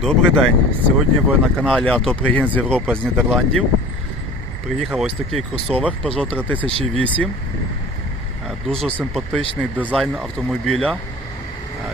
Добрий день. Сьогодні ви на каналі Автопригін з Європи з Нідерландів. Приїхав ось такий кросовер Peugeot 3008. Е, Дуже симпатичний дизайн автомобіля.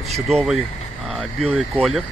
Е, Чудовий е, білий колір.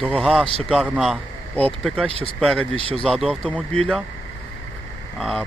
Дорога, шикарна оптика, що спереді, що ззаду автомобіля.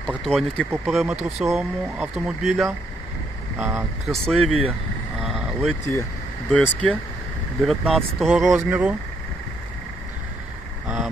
Партроніки по периметру всього автомобіля. Красиві литі диски 19 розміру.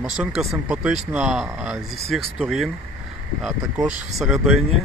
Машинка симпатична зі всіх сторін, також всередині.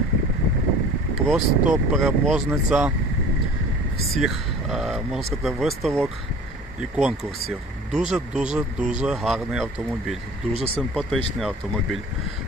Просто переможниця всіх, е, можна сказати, виставок і конкурсів. Дуже-дуже дуже гарний автомобіль, дуже симпатичний автомобіль.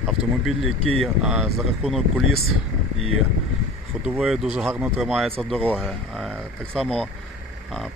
Автомобіль, який за рахунок куліс і ходової дуже гарно тримається дороги. Е, Так само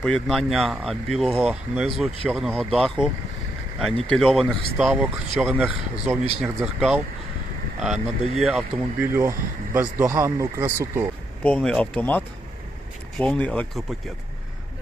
поєднання білого низу, чорного даху, нікельованих вставок, чорних зовнішніх дзеркал е, надає автомобілю бездоганну красоту. Повний автомат, повний електропакет.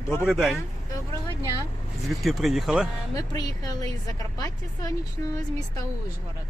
Добрий день. Доброго дня. Звідки приїхали? Е, Ми приїхали із Закарпаття сонячного з міста Ужгород.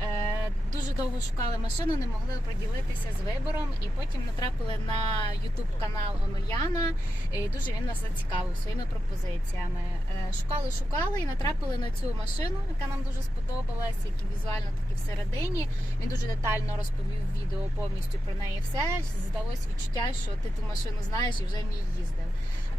Е, Дуже довго шукали машину, не могли оприділитися з вибором, і потім натрапили на YouTube канал Омельяна. І дуже він нас зацікавив своїми пропозиціями. Е, Шукали, шукали і натрапили на цю машину, яка нам дуже сподобалась, як і візуально, так і всередині. Він дуже детально розповів відео повністю про неї все. Здалось відчуття, що ти ту машину знаєш і вже в ній їздив.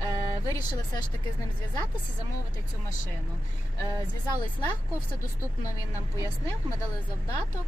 Е, Вирішили все ж таки з ним зв'язатися, замовити цю машину. Зв'язались легко, все доступно. Він нам пояснив. Ми дали завдаток,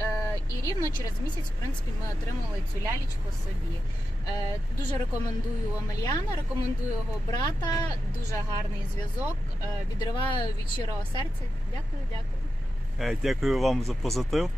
Е, і рівно через місяць, в принципі, ми отримали цю лялечку собі. Е, Дуже рекомендую Омельяна, рекомендую його брата. Дуже гарний зв'язок. Е, Відриваю від щирого серця. Дякую, дякую. Дякую вам за позитив.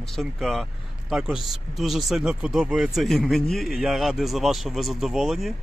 Машинка також дуже сильно подобається і мені. Я радий за вас, що ви задоволені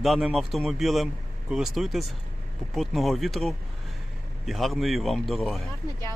даним автомобілем. Користуйтесь попутного вітру і гарної вам дороги.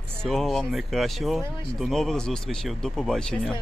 Всього вам найкращого. До нових зустрічей. До побачення.